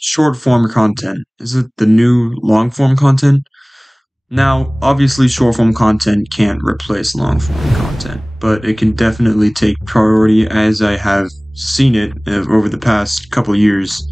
short form content? Is it the new long form content? Now, obviously, short form content can't replace long form content, but it can definitely take priority as I have seen it uh, over the past couple years.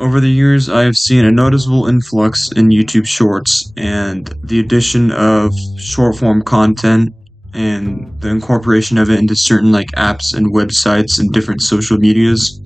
Over the years, I have seen a noticeable influx in YouTube Shorts and the addition of short form content and the incorporation of it into certain like apps and websites and different social medias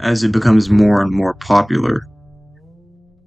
as it becomes more and more popular.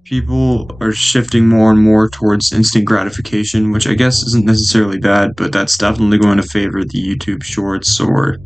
People are shifting more and more towards instant gratification, which I guess isn't necessarily bad, but that's definitely going to favor the YouTube Shorts or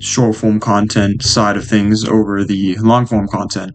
short form content side of things over the long form content.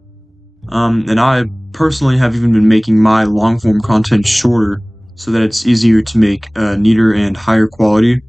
Um, and I personally have even been making my long form content shorter so that it's easier to make uh, neater and higher quality.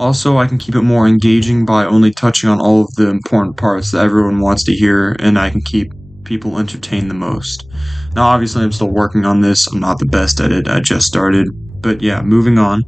Also, I can keep it more engaging by only touching on all of the important parts that everyone wants to hear, and I can keep people entertained the most. Now, obviously, I'm still working on this. I'm not the best at it. I just started. But yeah, moving on.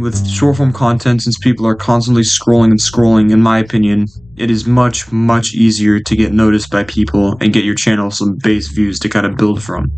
With short form content, since people are constantly scrolling and scrolling, in my opinion, it is much, much easier to get noticed by people and get your channel some base views to kind of build from,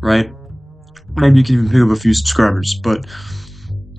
right? Maybe you can even pick up a few subscribers, but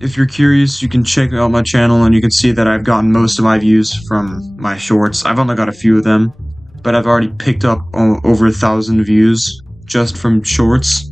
if you're curious, you can check out my channel and you can see that I've gotten most of my views from my shorts. I've only got a few of them, but I've already picked up over a thousand views just from shorts.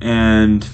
And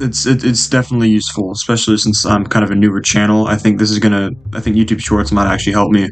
it's it, it's definitely useful, especially since I'm kind of a newer channel. I think this is gonna I think YouTube Shorts might actually help me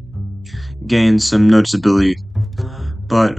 gain some noticeability. But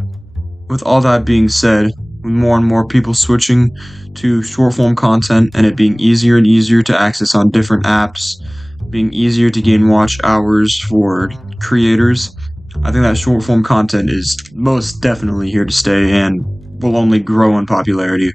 with all that being said, with more and more people switching to short form content and it being easier and easier to access on different apps, being easier to gain watch hours for creators, I think that short form content is most definitely here to stay and will only grow in popularity.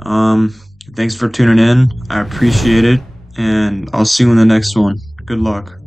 Um, Thanks for tuning in. I appreciate it. And I'll see you in the next one. Good luck.